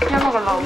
나냥 먹을라고.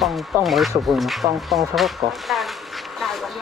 빵, 빵 맛있어 보이네. 빵, 빵 사갈까?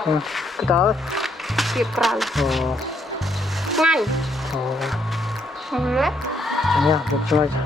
응. 그 다음, Siap kerang. 어, Ngan. 어, Boleh? 아니야, 먹지 말자.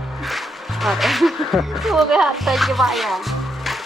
Thua cái hạt tay như vậy à?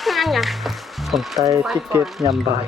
Ngan nhỉ? 손따에 띠켓 냠바이.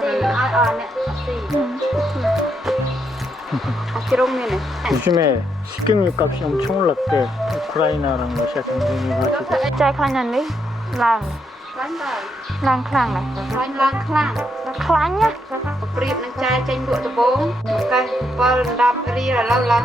Thì ai ở nè. 아, 기록 면에. 요즘에 식용유 값이 엄청 올랐대. 우크라이나랑 러시아 전쟁해가지고. Chai khăn nhằn đi. Làng. Làng khlang này. ខ្លាញ់ឡើងខ្លាំង Khlang nhá. ប្រៀបនឹងចាយចេញលក់ដំបងកែ7ដល់10រៀលឥឡូវឡើង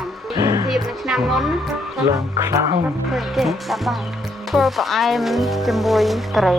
35ធៀបនឹងឆ្នាំមុនណា 렁크랑. Ok, đã bằng. Thua của em chùm bùi tre.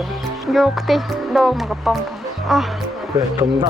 Vô cái tí đô mà gặp bông thôi. À, 왜 덥나?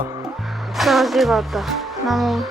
싸지 같다. 너무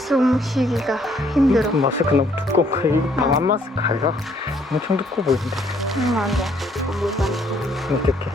숨 쉬기가 힘들어. 마스크 너무 두껍고 이거 방한 마스크 아이가? 엄청 두꺼워 보이는데. 응, 안 돼. 이렇게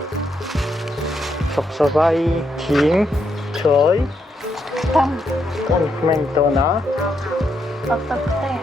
섭섭아이 김 저이 땀. 꽁맹또나 어떡해.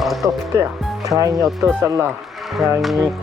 어떻대요? 등아인이 어떠살라? 등아인이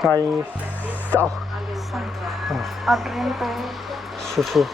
등아인이 싸 어린 또 수수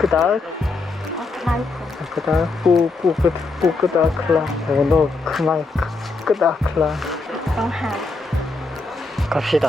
그다음 어떡해. 그다 꾸꾸 꾸꾸 그다 클라 오너 그만 그다 클라 영하 갑시다.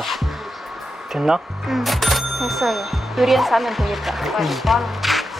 됐나? 응 됐어요. 유리에 싸면 되겠다.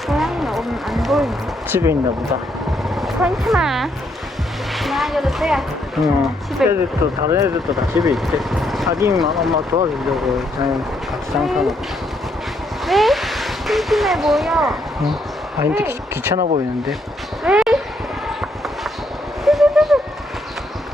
고양이는 오늘 안 보이네. 집에 있나 보다. 괜찮아. 나여보세요 응. 집에도 다른 애들도 다 집에 있대. 자기만 엄마 도와주려고. 그냥 같이 왜? 심심해 보여. 응? 네. 귀- 귀찮아 보이는데 왜?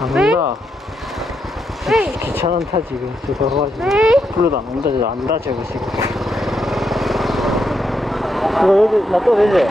안 왜? 온다 왜? 귀찮은 타 지금 저거 가지고 왜? 불러도 안 온다 저거 안다 저거 지금 이거 여기 놔둬도 되지?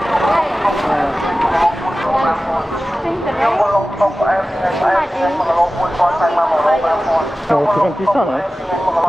어 두잔 비싸네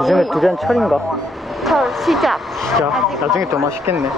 요즘에 두잔 철인가? 저 시작. 자 아직 나중에 더 맛있겠네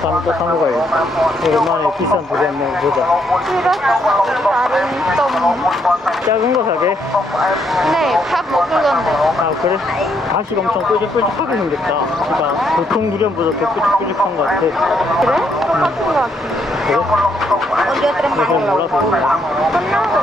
다음에 또사 먹어야겠다 오랜만에 비싼 싫어? 다른 좀. 작은 거 사게? 네, 밥 먹을 건데. 아 그래? 다시 엄청 뾰족뾰족하게 생겼다 그러니까 보통 두잔보다 더 뾰족뾰족한 것 같아 그래? 똑같은 거 같은데. 그래? 이걸 몰라서 그래. 끝나고.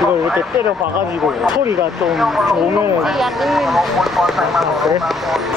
이걸 이렇게 때려 봐가지고 소리가 좀 좋으면은 아, 그래?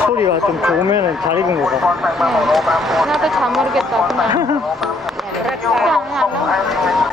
소리가 좀 좋으면은 잘 익은 거가 네. 나도 잘 모르겠다, 그냥.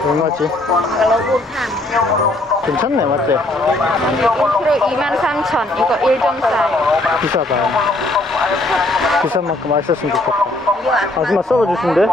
얼마지? 괜찮네 맞지? 1kg 23,000. 이거 1.4. 비싸다 비싼 만큼 맛있었으면 좋겠다 아줌마 썰어주신대?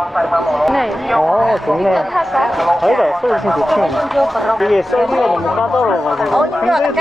네. 어 좋네? 아니다 썰어주시면 좋지 이게 썰기가 너무 까다로워가지고 ngơ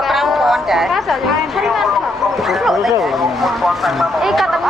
trăng con trời 가자, 여기 천만 원. 이거 딱 앞에 하면 뭐 그냥.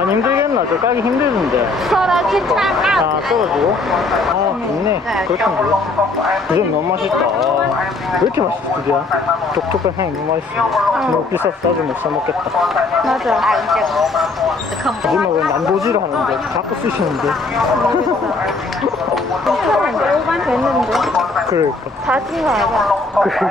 안 힘들겠나? 저 까기 힘들던데. 서라지 아 썰어주고? 아 좋네. 그렇게 되겠지 두전 너무 맛있다. 아, 왜 이렇게 맛있어 두전? 촉촉한 향이 너무 맛있어. 너무 비싸서 나중에 못 사먹겠다. 맞아. 아줌마 왜 난도질을 하는데? 자꾸 쓰시는데? 됐는데. 그러니까. 다진 거 아니야? 그러니까.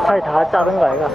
타이 다 자른 거 아이가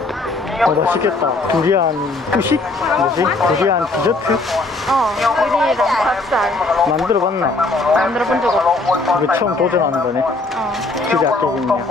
어 맛있겠다 두리안 후식? 뭐지? 두리안 디저트? 어, 유리랑 찹쌀. 만들어봤나? 만들어 본 적 없어. 이거 처음 도전하는 거네 어. 기대 아끼겠네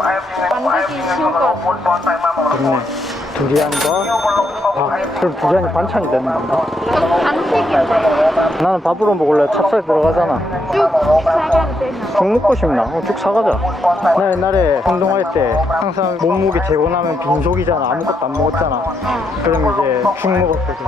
만들기 쉬울 것 같아. 좋네 두리안과 밥 그럼 두리안이 반찬이 되는 건가? 좀 간식인데. 나는 밥으로 먹을래 찹쌀 들어가잖아 쭉? 죽 먹고 싶나? 어, 죽 사가자. 나 옛날에 운동할 때 항상 몸무게 재고 나면 빈속이잖아. 아무것도 안 먹었잖아. 그럼 이제 죽 먹었거든.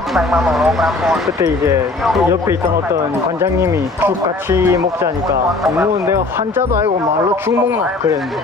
그때 이제 옆에 있던 어떤 관장님이 죽 같이 먹자니까 뭐 내가 환자도 아니고 말로 죽 먹나? 그랬는데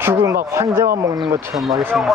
죽을 막 환자만 먹는 것처럼 말했습니다.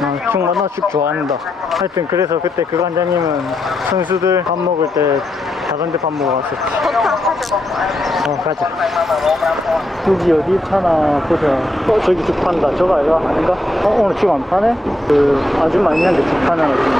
어, 죽 만나 죽 좋아한다. 하여튼 그래서 그때 그 관장님은 선수들 밥 먹을 때 다른 데 밥 먹어 왔었지. 어, 가자. 여기 어디 파나 보자. 어, 저기 죽 판다. 저거 아이가? 아닌가? 어, 오늘 죽 안 파네? 그, 아줌마 있는데 죽 파는 아줌마.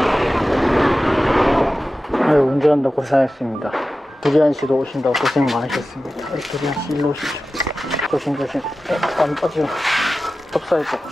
네, 운전한다 고생했습니다. 두리안 씨도 오신다고 고생 많으셨습니다. 네, 두리안 씨 일로 오시죠. 조심조심. 어, 안 빠지고.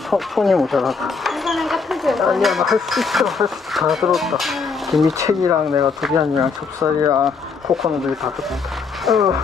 손, 손이 모자라다. 이거는 같은 거. 아니야, 나 할 수 있어. 할 수 다 들었다. 김미책이랑 내가 두리안이랑 찹쌀이랑 코코넛을 다 들었다. 어.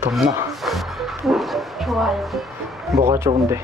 덥나? 좋아요. 뭐가 좋은데?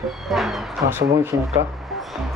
아, 소문 키니까?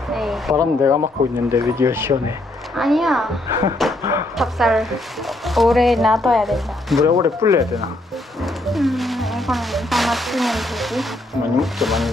네. 바람 내가 맡고 있는데 왜 니가 시원해? 아니야. 찹쌀 오래 놔둬야 된다. 물에 오래 불려야 되나? 음, 쓰면 되지. 많이 먹자, 많이.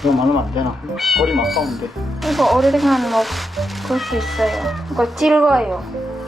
이거 많으면 안 되나? 버리면 아까운데. 이거 오래간 먹을 수 있어요. 이거 질거예요.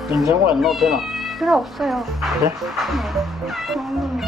냉장고에 안 넣어도 되나? 필요 없어요. 그래? 네. 정도면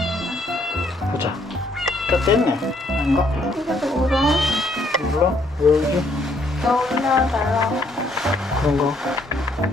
보자. 다 됐네. 아닌가? 이것도 울어. 몰라? 왜 울지? 너 올려달라고. 그런 거.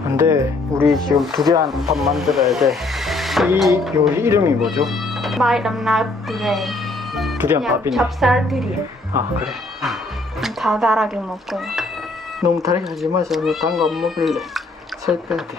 근데 우리 지금 두리안 밥 만들어야 돼. 이 요리 이름이 뭐죠? Đầm nát 그래. 두리안 그냥 밥이네. 찹쌀들이 아 그래. 달달하게 먹고요. 너무 달게 하지 마자. 단거 안 먹을래. 살 빼야 돼.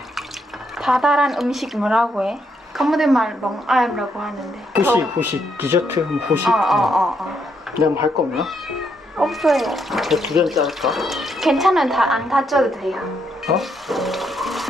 달달한 음식 뭐라고 해? 가무들 말 멍알이라고 하는데. 후식, 후식, 디저트, 뭐 후식. 어어어 어, 내가 뭐할 거면? 없어요. 내 두리안 자를까? 괜찮은 다안 다져도 돼요. 어?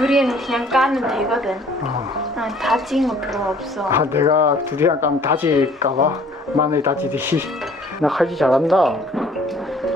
우리는 그냥 까면 되거든. 어. 난 다진 거 필요 없어. 아 내가 두리안 까면 다질까봐 마늘 다지듯이 나 칼질 잘한다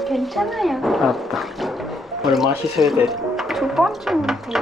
괜찮아요. 알았다 얼마 씻어야 돼? 두 번째는 되지.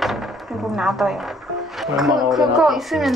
그리고 놔둬요. 얼마나 그, 오래 그거 놔둬? 있으면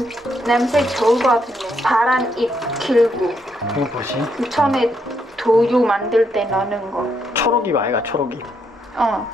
냄새 좋을 것 같은데. 파란 잎 길고. 이거 뭐지? 그 전에 도유 만들 때 넣는 거. 초록잎 아이가 초록잎 어.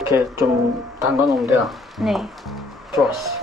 이렇게 좀 담가 놓으면 되나? 네. 좋았어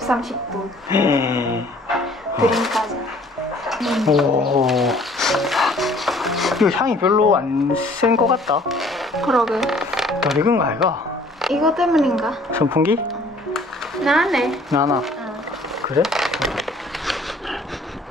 30분. 헤 드림까지. 오 이거 향이 별로 안 센 것 같다 그러게. 덜 익은 거 아이가? 이거 때문인가? 선풍기? 나네. 나나 응. 그래?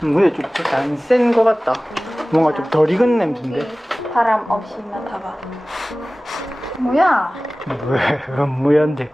음, 근데 좀안센 것 같다 뭔가 좀 덜 익은 냄새인데 바람 없이 맡아봐. 뭐야? 왜, 왜 무연데?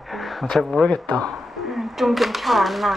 잘 모르겠다. 음, 좀 괜찮아 안 나.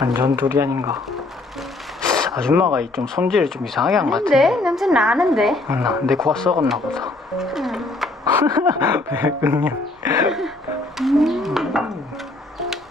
완전 두리안인가? 아줌마가 이 좀 손질을 좀 이상하게 한것 근데 같은데. 냄새 나는데. 응, 나- 내 코가 썩었나 보다. 응. 왜 응년?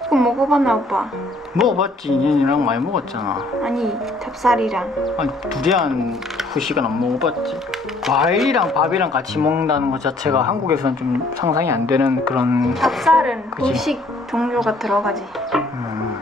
그거 먹어봤나 오빠? 먹어봤지, 인연이랑 많이 먹었잖아. 아니 찹쌀이랑. 아니, 두리안 후식은 안 먹어봤지. 과일이랑 밥이랑 같이 먹는다는 것 자체가 한국에서는 좀 상상이 안 되는 그런, 찹쌀은 그치. 후식 종류가 들어가지. 음,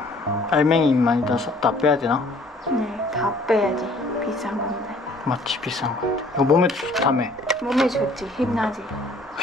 알맹이만 다, 다 빼야 되나? 네, 다 빼야지. 비싼 건데. 마치 비싼 건데. 이거 몸에 좋다며. 몸에 좋지. 힘나지.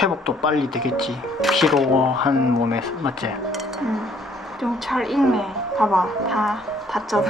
회복도 빨리 되겠지. 피로한 몸에 맞지? 응. 좀잘 익네. 봐봐. 다 다쳤어.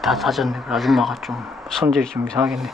다 다졌네. 그 아줌마가 좀 손질이 좀 이상하겠네.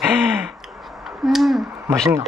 음. 맛있나?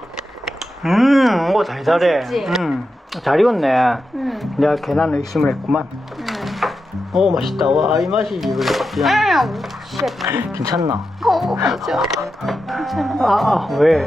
음, 오 달달해. 맛있지? 음, 잘 익었네. 음. 내가 괜한 의심을 했구만. 음. 오 맛있다. 와 이 맛이 이거 그냥 아우, 쉣. 괜찮나? 어, 맞아. 괜찮아. 아, 아 왜?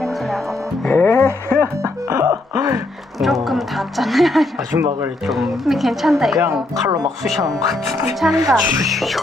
냄새 나가 봐. 에? 조금 어, 닿잖아요. 아줌마가 좀 근데 괜찮다 이거. 그냥 칼로 막 쑤셔놓은 것 같은데. 괜찮다.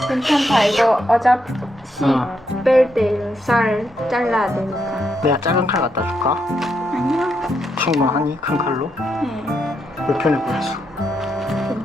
괜찮다 이거 어차피 어. 뺄때 쌀 잘라야 되니까. 내가 작은 칼 갖다 줄까? 아니야. 충분하니? 큰 칼로? 네. 불편해 보였어.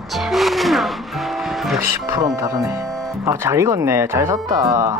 괜찮아. 역시 프로는 다르네. 아, 잘 익었네. 잘 샀다.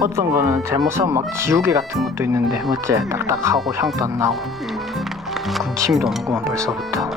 어떤 거는 잘못 사면 막 지우개 같은 것도 있는데, 맞지? 딱딱하고 향도 안 나고. 음. 군침이 도는구만, 벌써부터.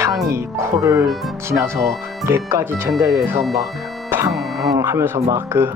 향이 코를 지나서 뇌까지 전달돼서 막 팡 하면서 막 그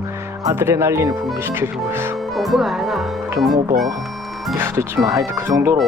아드레날린을 분비시켜주고 있어. 오버 알아. 좀 오버일 수도 있지만 하여튼 그 정도로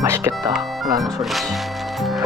맛있겠다라는 소리지.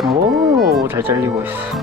오, 잘 잘리고 있어.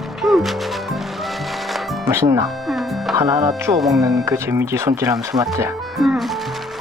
맛있나? 응. 하나하나 주워 먹는 그 재미지 손질하면서 맞지? 응.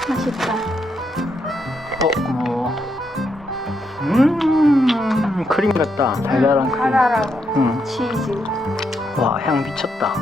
맛있다. 어, 고마워. 크림 같다. 달달한 크림. 달달하고 응. 치즈. 와, 향 미쳤다.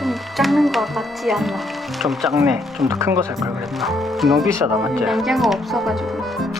좀 작는 거 같지 않나? 좀 작네. 좀 더 큰 거 살 걸 그랬나? 너무 비싸다, 맞지? 냉장고 없어가지고.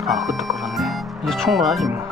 아, 그것도 그렇네. 이제 충분하지 뭐.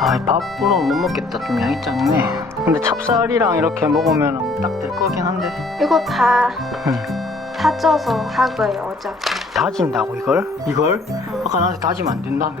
아, 밥으로는 못 먹겠다. 좀 양이 작네. 근데 찹쌀이랑 이렇게 먹으면 딱 될 거긴 한데. 이거 다 응. 다져서 할 거예요 어차피 다진다고 이걸? 이걸? 아까 나한테 다지면 안 된다며.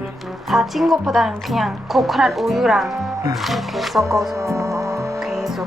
다진 것보다는 그냥 코코넛 우유랑 응. 이렇게 섞어서 계속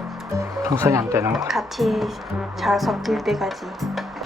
평선이 안 되는 거. 같이 잘 섞일 때까지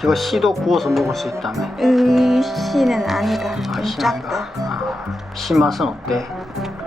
이거 씨도 구워서 먹을 수 있다며. 의씨는 아니다 아. 작다 아, 씨 맛은 어때?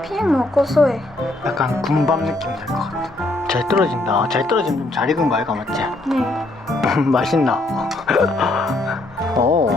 그냥 먹고 소해 약간 군밥 느낌 날 것 같아. 잘 떨어진다. 잘 떨어지면 좀 잘 익은 거 아이가 맞지? 네 맛있나?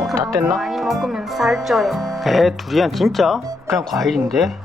어, 다 뗐나? 많이 먹으면 살쪄요 에, 두리안 진짜? 그냥 과일인데?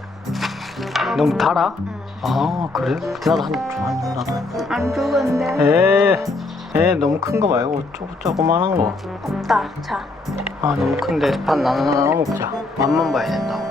너무 달아? 응. 아, 그래? 나도 한입 입, 나도. 안 죽은데 에, 에, 너무 큰 거 말고 조금 조그만한 거. 없다 자 아, 너무 큰데 반 나눠 나눠 먹자. 맛만 봐야 된다고.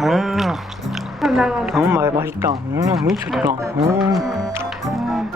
음, 나가 너무 맛 맛있다. 음, 미쳤다. 음, 음.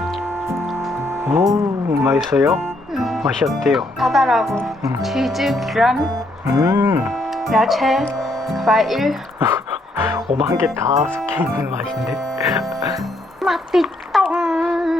오, 맛있어요? 음. 맛이 어때요? 바다라고 음. 치즈, 계란, 음, 야채, 과일 오만 개다 섞여 있는 맛인데. 맛있다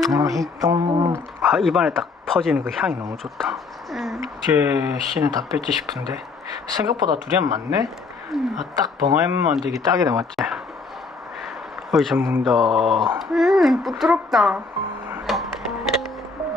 맛있다. 아, 입안에 딱 퍼지는 그 향이 너무 좋다. 음. 제 씨는 다 뺐지 싶은데 생각보다 두리안 많네? 아, 딱 벙어엠 만들기 딱이다 맞지? 어이 잘 먹는다 음 부드럽다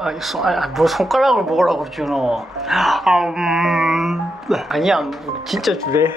아, 이 손, 아, 뭐 손가락을 먹으라고 주노 아, 음... 아니야 진짜 주래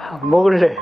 아, 먹을래.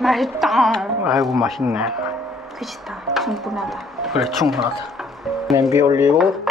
맛있다. 아이고 맛있네. 그치다. 충분하다. 그래 충분하다. 냄비 올리고.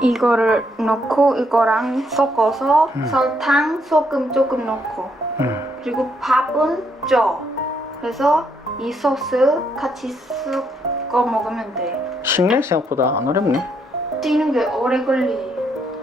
이거를 넣고 이거랑 섞어서 음. 설탕, 소금 조금 넣고. 음. 그리고 밥은 쪄. 그래서 이 소스 같이 섞어 먹으면 돼. 쉽네 생각보다. 안 어렵네 찌는 게 오래 걸리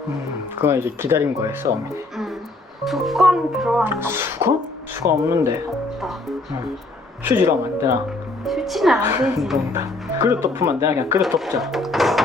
음, 그건 이제 기다린 싸움이네 음. 수건 필요 안 수건? 수건 없는데 없다 음. 휴지로 하면 안 되나? 수치는 안 되지 운동다. 그릇 덮으면 안 되나? 그냥 그릇 덮자.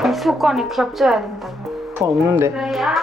이 수건이 겹쳐야 된다고 어, 없는데. 그래야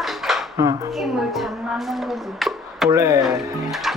응. 느낌을 잘 나는 거지 원래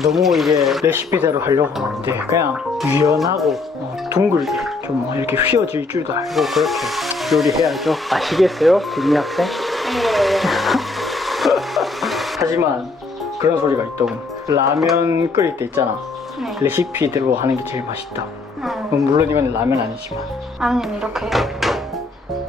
너무 이게 레시피대로 하려고 하는데 그냥 유연하고 어, 둥글게 좀뭐 이렇게 휘어질 줄도 알고 그렇게 요리해야죠. 아시겠어요? 김미 학생? 하지만 그런 소리가 있더군. 라면 끓일 때 있잖아. 네. 레시피대로 하는 게 제일 맛있다. 응. 어, 물론 이건 라면 아니지만. 아니면 이렇게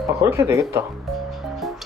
아 그렇게 해도 되겠다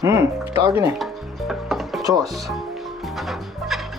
음 딱이네 좋았어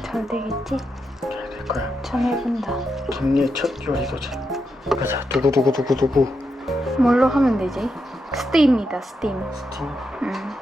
잘 되겠지? 잘 될 거야 전해본다 김리의 첫 요리 도전 가자 두구두구두구두구 뭘로 하면 되지? 스팀이다 스팀. 스팀? 음.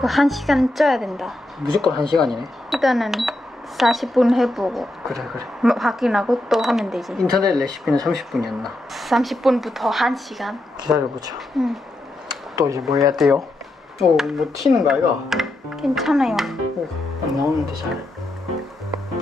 그한 시간 쪄야 된다. 무조건 한 시간이네. 일단은 40분 해보고. 그래 그래. 뭐 확인하고 또 하면 되지. 인터넷 레시피는 30분이었나? 30분부터 1시간. 기다려보자. 음. 또 이제 뭐 해야 돼요? 오 뭐 튀는 거 아이가? 괜찮아요. 오 안 나오는데 잘.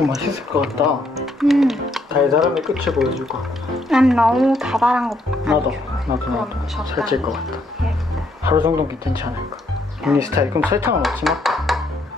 오, 맛있을 것 같다. 음. 달달함의 끝을 보여줄 것 같다 난 너무 달달한 거 나도 나도 그럼 나도 적당히. 살찔 것 같다 해야겠다 하루 정도는 괜찮지 않을까 언니 스타일 그럼 설탕은 넣지 마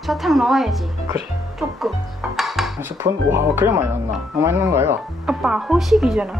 설탕 넣어야지 그래 조금 한 스푼? 와 그래 많이 넣나? 너무 많이 넣는 거 아이가? 아빠 호식이잖아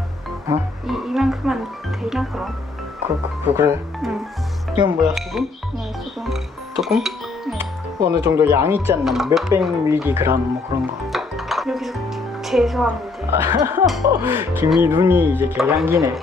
어? 이, 이만큼만 되나 그럼? 그, 그, 그래 응 이건 뭐야 수분? 네 지금 조금? 네. 어느 정도 양 있지 않나? 뭐 몇백 밀리그램 뭐 그런 거 제소하면 돼 김이 눈이 이제 계량기네.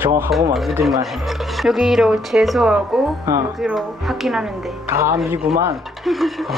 정확하고만 믿을만 해. 여기로 제소하고 어. 여기로 확인하면 돼 감이구만. 어,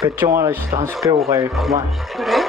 백종원 아저씨도 한수 배우고 가야겠구만. 그래?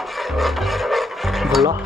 몰라?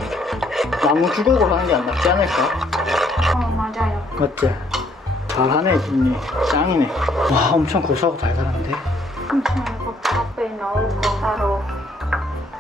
나무 주걱으로 하는 게 안 낫지 않을까? 어 맞아요. 맞지? 잘하네 김이. 짱이네. 와 엄청 고소하고 달달한데? 이거 밥에 넣을 거 따로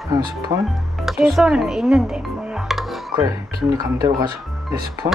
한 스푼? 채소는 있는데 몰라 그래 김리 감대로 가자 네 스푼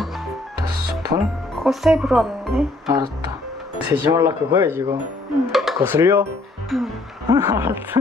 다섯 스푼 꽃새 들어왔는데 알았다 세지 말라 그거야 지금 응. 거슬려? 응. 알았어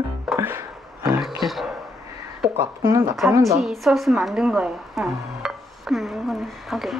이렇게 볶아 볶는다 볶는다 같이 이 소스 만든 거예요 응, 응 이거는 하게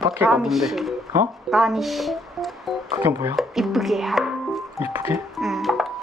밖에가 뭔데? 가니쉬. 어? 가니쉬 그게 뭐야? 이쁘게 하 이쁘게? 응.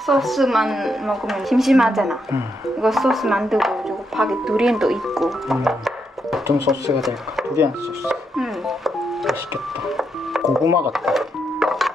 소스만 먹으면 심심하잖아 응 이거 소스 만들고 이거 밥에 두리안도 있고 음. 어떤 소스가 될까? 두리안 소스. 응. 맛있겠다. 고구마 같다.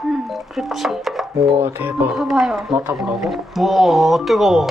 응. 그렇지. 우와 대박. 봐봐요. 맡아보라고? 우와 뜨거워.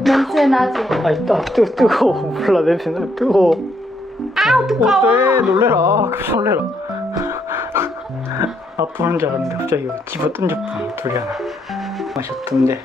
냄새 나지? 아 있다. 뜨 뜨거워. 몰라 냄새 나. 뜨거워. 아우 뜨거워. 어때? 놀래라. 놀래라. 아프는 줄 알았는데 갑자기 집어 던졌구나 두리안. 맛이 어떤데?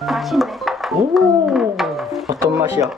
맛있네. 오 어떤 맛이야?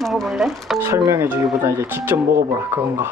먹어볼래? 설명해주기보다 이제 직접 먹어보라 그건가?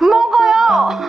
먹어요.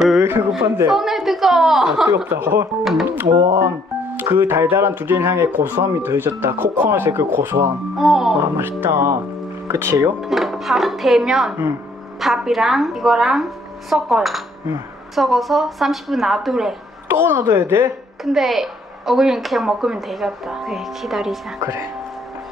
왜, 왜 이렇게 급한데? 손에 뜨거워. 아, 뜨겁다고? 음, 와, 그 달달한 두리안 향에 고소함이 더해졌다. 코코넛의 그 고소함. 와, 어. 맛있다. 끝이에요? 밥 되면 응, 밥이랑 이거랑 섞어요. 응. 섞어서 30분 놔두래. 또 놔둬야 돼? 근데 우리는 그냥 먹으면 되겠다. 네, 기다리자. 그래.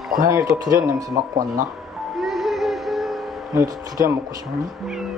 고양이 또 두리안 냄새 맡고 왔나? 너희도 두리안 먹고 싶니?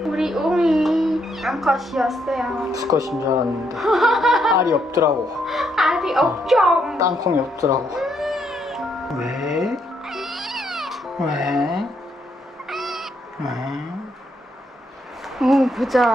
우리 웅이 암컷이었어요. 수컷인 줄 알았는데 알이 없더라고. 알이 없죠. 땅콩이 없더라고. 왜? 왜? 왜? 오 보자.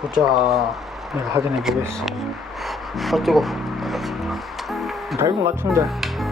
보자. 내가 확인해 보겠어. 아 뜨거. 밝은 것 같은데.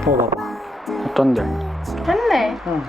먹어봐봐. 어떤데? 됐네. 응.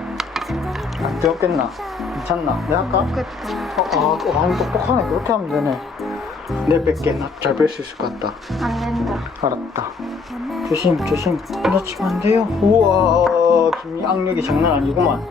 안 뜨겁겠나? 괜찮나? 내가 할까? 됐다. 어, 아, 아, 똑똑하네. 그렇게 하면 되네. 내 뺄게. 나잘뺄 수 있을 것 같다. 안 된다. 알았다. 조심, 조심. 다치면 안 돼요. 우와, 김이 악력이 장난 아니구만.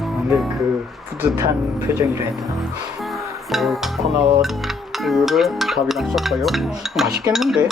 오늘 그 뿌듯한 표정이라 해야 되나. 이 코코넛 우유를 밥이랑 섞어요. 맛있겠는데?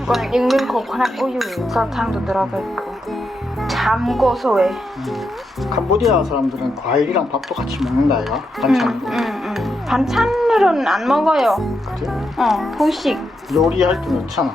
이거는 익는 코코넛 우유. 설탕도 들어가 있고. 잠고소해. 캄보디아 사람들은 과일이랑 밥도 같이 먹는다, 이가 반찬으로. 응, 응. 반찬으로는 안 먹어요. 그래? 어, 후식. 요리할 때 넣잖아.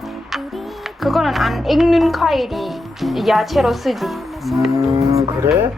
그거는 안 익는 과일이 야채로 쓰지. 음, 그래?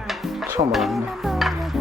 처음 알았네.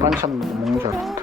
반찬 먹는 줄 알았다.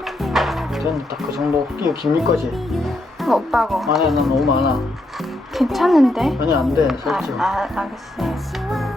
저는 딱 그 정도. 이거 김니 거지? 이거 오빠고. 아니야, 난 너무 많아. 괜찮은데? 아니, 안 돼, 아. 아, 알겠어요.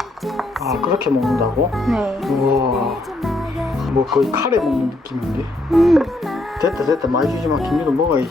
아 그렇게 먹는다고? 네. 우와 뭐 거의 카레 먹는 느낌인데? 음. 됐다 됐다 많이 주지만 김미도 먹어야지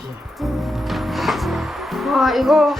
와, 이거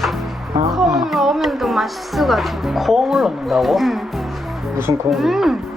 아, 콩 넣으면 더 맛있을 것 같은데. 콩을 넣는다고? 음. 무슨 콩을? 음.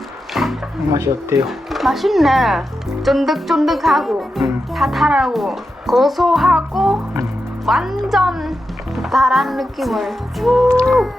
맛이 어때요? 맛있네. 쫀득쫀득하고 음. 달달하고 고소하고 음. 완전 달한 느낌을 쭉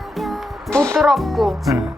부드럽고 음.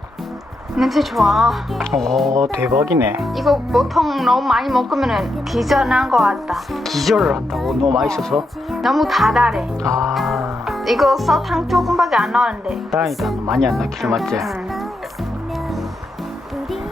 냄새 좋아. 어 대박이네 이거 보통 너무 많이 먹으면 기절난 것 같다. 기절을 한다고? 너무 맛있어서? 너무 달달해. 아 이거 설탕 조금밖에 안 넣었는데. 다행이다 너 많이 안 넣기를 맞지? 음.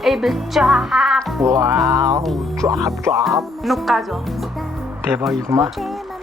입을 쫙 와우 쫙쫙 녹아줘. 대박이구만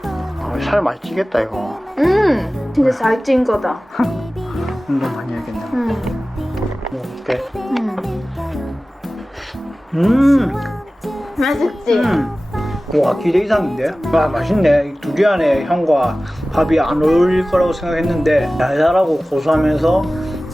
어, 살 많이 찌겠다 이거 음, 진짜 잘 찐 거다. 운동 많이 해야겠네 음, 먹어볼게 음. 음 맛있지? 음. 와 기대 이상인데? 와 맛있네 이 두리안의 향과 밥이 안 어울릴 거라고 생각했는데 달달하고 고소하면서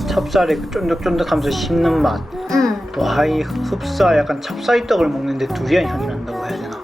찹쌀의 그 쫀득쫀득하면서 씹는 맛. 음. 와 이 흡사 약간 찹쌀떡을 먹는데 두리안 향이 난다고 해야 되나?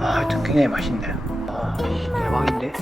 아 하여튼 굉장히 맛있네. 아 대박인데?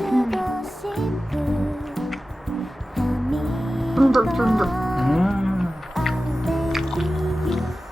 쫀득쫀득. 음.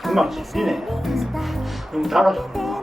정말 질리네. 좀 달아졌나?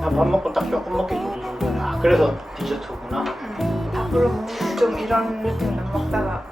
나밥 먹고 딱 조금 먹기 좋은 아 그래서 디저트구나. 앞으로 먹으면 좀 이런 느낌으로 먹다가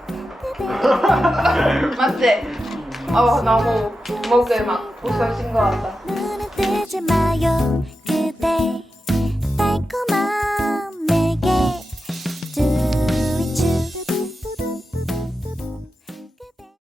맞지? 아 너무 목에 막 웃어진 것 같다.